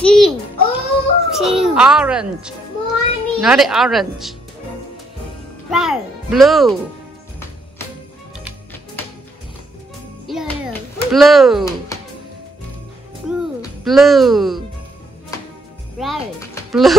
Pink. Oh. Pink. orange Mommy. nói đi orange Brown. blue Yellow. blue Blue. blue Brown. blue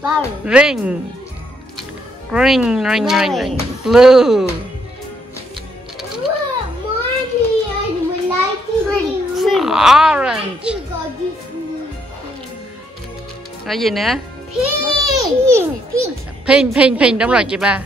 Brown. ring ring ring ring ring blue orange. Rồi gì nữa? Pink. Pink. pink pink đúng rồi chị ba.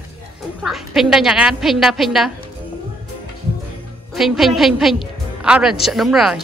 Pink đâu nhật anh? Pink đâu pink đâu? Pink pink pink pink. Orange đúng rồi.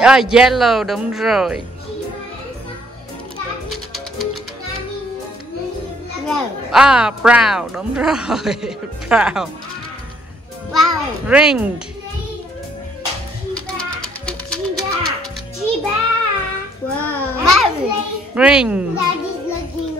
À, yellow đúng rồi. À brown đúng rồi. Brown. Brown. ring Brown. ring Daddy's looking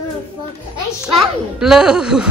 blue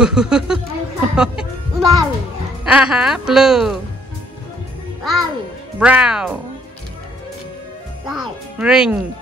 Brown. Uh huh. blue Brown. brown Right. ring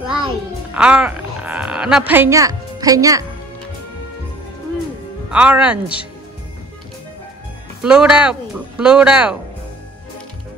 Right. or uh, nó penya. Penya. Mm. orange blue đâu blue đâu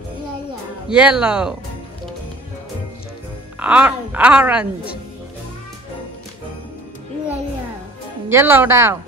Yellow. yellow orange Yellow. yellow đâu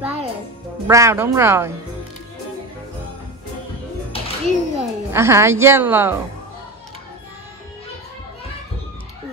Brown. brown đúng rồi Yellow. à yellow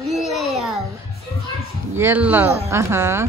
Yellow. yellow hả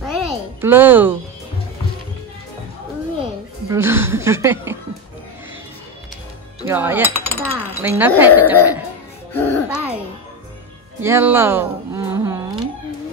Red. blue blue ring gọi á Linh nói phép cho mẹ yellow uh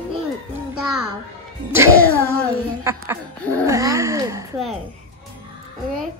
Pink. Down. Red. Red. Red.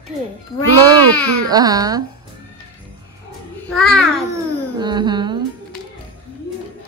blue blue à hả Brown. uh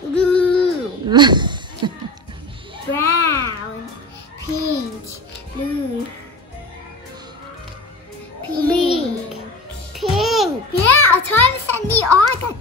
Blue.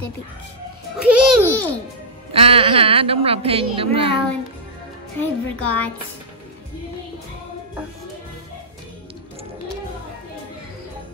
the pink. Pink. à hả đúng rồi pink đúng rồi. I forgot.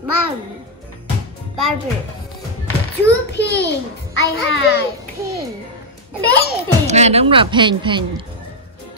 Mom. Barbie. Two pinks. I have. Pink. Pink. à đúng rồi pink pink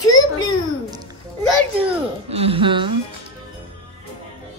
Two blue. Blue. uh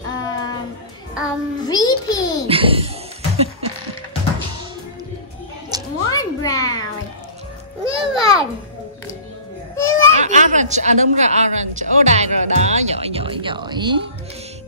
Um. Um. Three pink. orange. À đúng rồi orange. Ô đài rồi đó giỏi giỏi giỏi.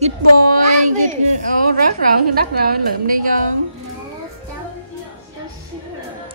Good boy good ô rớt rồi đất rồi lượm đi con.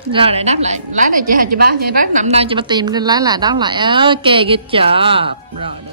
Rồi để đáp lại. Lái đây chị hai chị ba chị rớt nằm đây chị ba tìm đi lái lại đáp lại. Ok good job. Rồi được.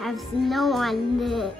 Have snow on it.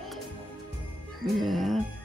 yeah.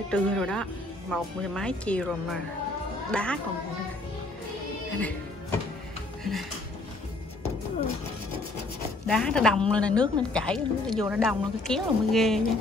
Tới trưa rồi đó một mười mấy chiều rồi mà đá còn đây này. Đây này. Đây này. đá nó đồng lên này nước nó chảy nó vô nó đồng nó cái kéo là mới ghê chứ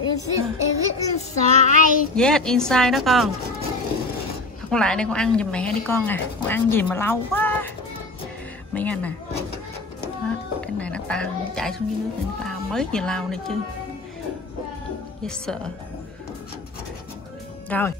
Is it is it inside? yes inside đó con con lại đây con ăn giùm mẹ đi con à con ăn gì mà lâu quá mấy anh nè à. cái này nó tan nó chạy xuống dưới nước nó lao mới gì lao này chứ dễ sợ rồi.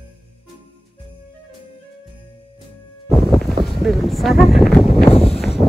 Đường xa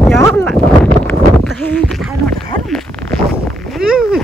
gió lạnh tay thay nó đã ừ.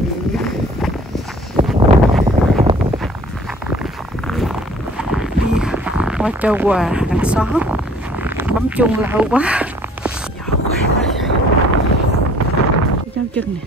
qua cho quà hàng xóm. Bấm chung lâu quá. Gió quá. Trong chân nè.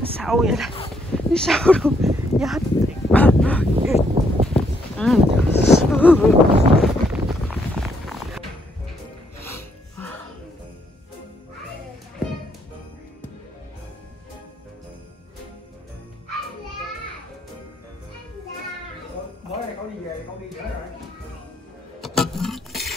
Nó sâu vậy đó. Nó sâu luôn. Gió ừ.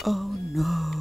Oh no.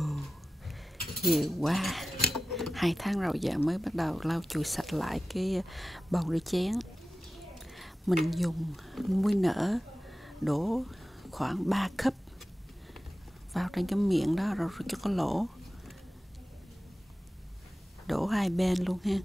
Về quá. Hai tháng rồi giờ mới bắt đầu lau chùi sạch lại cái bầu đĩa chén. Mình dùng muối nở. Đổ khoảng 3 cup Vào trong cái miệng đó, rồi cho có lỗ. Đổ hai bên luôn ha,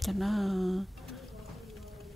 Cho nó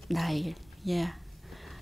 đầy da yeah.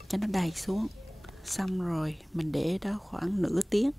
Cho nó đầy xuống. Xong rồi mình để đó khoảng nửa tiếng.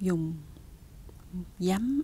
Dùng giấm.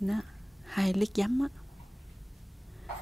Nó hai lít giấm á.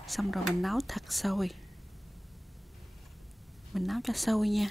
Xong rồi mình nấu thật sôi mình nấu cho sôi nha.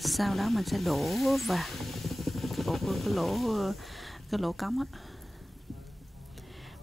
Sau đó mình sẽ đổ vào đổ cái lỗ cái lỗ cống á.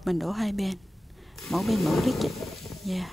Mình đổ hai bên mỗi bên mỗi lít dạ yeah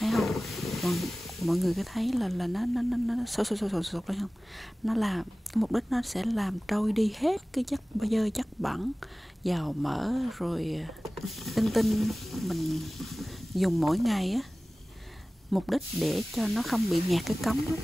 thấy không? Mọi, mọi người có thấy là là nó nó nó nó sôi sôi sôi sôi sôi lên không? Nó làm cái mục đích nó sẽ làm trôi đi hết cái chất bây giờ chất bẩn dầu mỡ rồi ờ, tinh tinh mình dùng mỗi ngày á mục đích để cho nó không bị ngạt cái cống đó.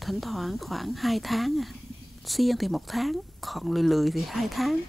thỉnh thoảng khoảng 2 tháng à xiên thì một tháng, còn lười lười thì hai tháng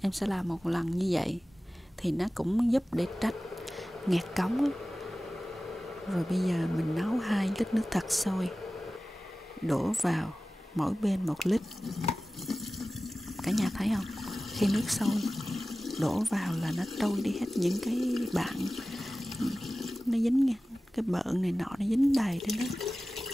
em sẽ làm một lần như vậy thì nó cũng giúp để trách ngạt cống đó. rồi bây giờ mình nấu hai lít nước thật sôi, đổ vào mỗi bên một lít cả nhà thấy không khi nước sôi, đổ vào là nó trôi đi hết những cái bạn nó dính nha. Cái bợn này nọ nó dính đầy lên đó.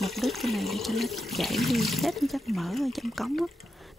Mục đích cái này để cho nó chảy đi, hết chất mỡ ở trong cống đó.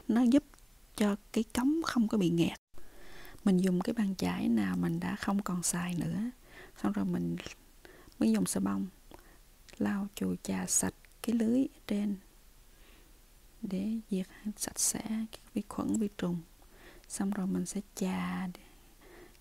nó giúp cho cái cống không có bị nghẹt. Mình dùng cái bàn chải nào mình đã không còn xài nữa, xong rồi mình mới dùng xà bông lau chùi chà sạch cái lưới trên để diệt sạch sẽ cái vi khuẩn vi trùng. Xong rồi mình sẽ chà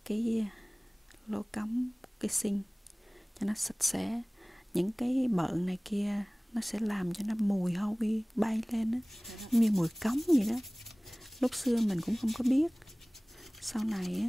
cái lỗ cống, cái sinh cho nó sạch sẽ. Những cái bợn này kia nó sẽ làm cho nó mùi hôi bay lên á, như mùi cống vậy đó. Lúc xưa mình cũng không có biết. Sau này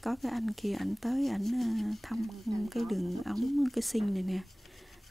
có cái anh kia ảnh tới ảnh ờ, thăm thông cái đường ống cái sinh này nè.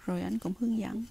Rồi ảnh cũng hướng dẫn.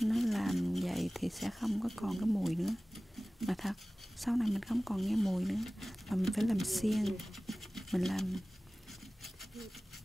Nó làm vậy thì sẽ không có còn cái mùi nữa. Mà thật sau này mình không còn nghe mùi nữa. Mà mình phải làm xiên. Mình làm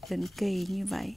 định kỳ như vậy.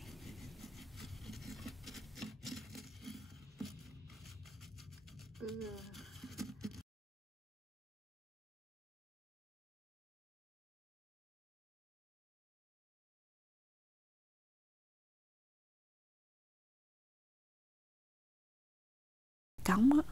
Cống á,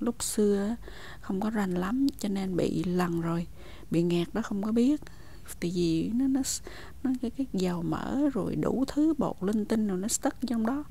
lúc xưa không có rành lắm cho nên bị lần rồi, bị nghẹt đó không có biết tại vì nó nó nó cái cái dầu mỡ rồi đủ thứ bột linh tinh rồi nó stuck trong đó.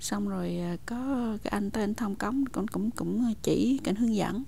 Xong rồi à, có cái anh tên thông cống cũng cũng cũng chỉ cảnh hướng dẫn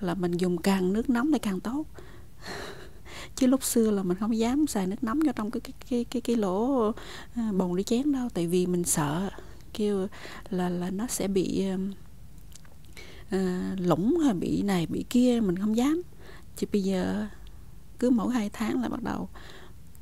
là mình dùng càng nước nóng thì càng tốt. Chứ lúc xưa là mình không dám xài nước nóng cho trong cái cái cái cái, cái lỗ à, bồn đi chén đâu tại vì mình sợ kêu là là nó sẽ bị à, uh, lũng hay bị này bị kia mình không dám. Chứ bây giờ cứ mỗi hai tháng là bắt đầu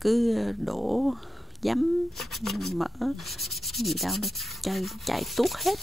cứ ờ, đổ giấm, mỡ gì đâu nó chơi chạy tuốt hết.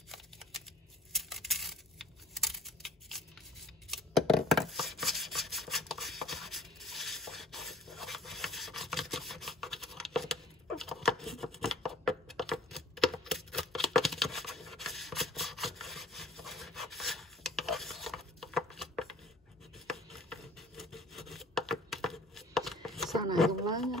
Mới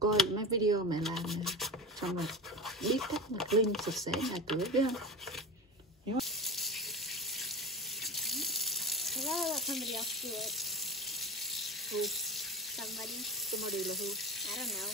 coi mấy video mẹ làm nè xong rồi biết cách mà clean sạch sẽ nhà cửa chứ không somebody else do it. Who? Somebody. somebody là who I don't know.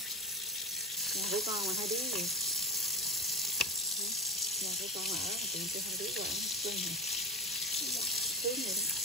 nhà của con mà hai đứa gì nhà của con ở tiện cho hai đứa quản luôn hả sướng vậy đó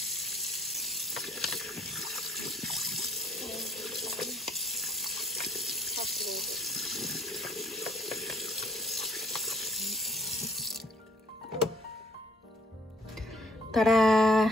Ta-da!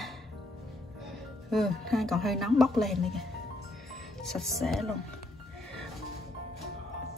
Ừ, hai còn hơi nóng bốc lên này kìa. Sạch sẽ luôn.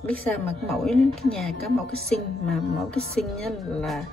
Biết sao mà mỗi cái nhà có một cái sinh Mà mỗi cái sinh á là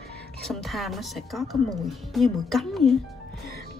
tham nó sẽ có cái mùi Như mùi cấm vậy.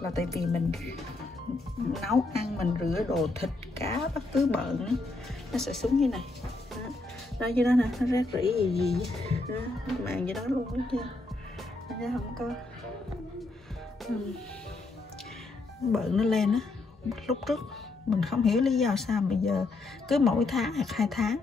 Là tại vì mình nấu ăn mình rửa đồ thịt cá bất cứ bợn nó sẽ xuống như này. Đó, đó dưới đó nè nó rác rỉ gì gì đó, màn màng gì đó luôn đó chưa nó không có ừ. nó lên á lúc trước mình không hiểu lý do sao bây giờ cứ mỗi tháng hoặc hai tháng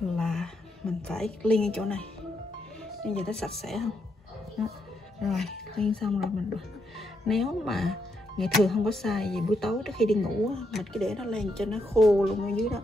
là mình phải liên cái chỗ này. Bây giờ nó sạch sẽ không đó. rồi liên xong rồi mình nếu mà ngày thường không có sai gì buổi tối trước khi đi ngủ mình cứ để nó lên cho nó khô luôn ở dưới đó.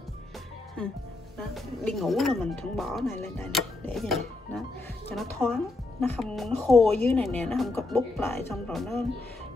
Đó. Đi ngủ là mình cũng bỏ này lên đây này, để vậy này đó cho nó thoáng nó không nó khô dưới này nè nó không có bút lại xong rồi nó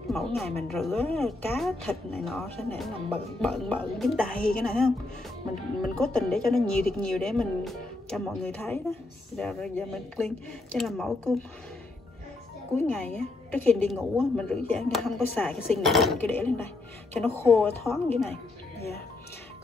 mỗi ngày mình rửa cá thịt này nọ sẽ để làm bận bận bận dính đầy cái này thấy không? Mình mình cố tình để cho nó nhiều thiệt nhiều để mình cho mọi người thấy đó. Rồi, giờ mình clean. Cho là mỗi cuối cuối ngày á trước khi đi ngủ á mình rửa chén cho không có xài cái sinh này mình cứ để lên đây. Cho nó khô thoáng như này. Yeah.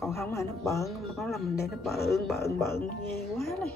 còn không là nó bợn mà có là mình để nó bợn bợn bợn ghê quá này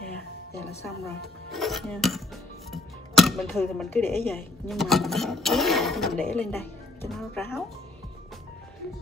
yeah. Dạ vậy là xong rồi. Nha. Bình thường thì mình cứ để vậy nhưng mà cuối thì mình để lên đây cho nó ráo.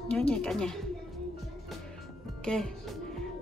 Nhớ nha cả nhà. Ok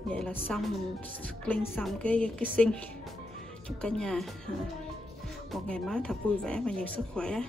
vậy là xong mình clean xong cái cái sinh chúc cả nhà à, một ngày mới thật vui vẻ và nhiều sức khỏe.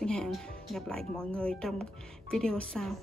Xin hẹn gặp lại mọi người trong video sau.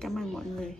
Cảm ơn mọi người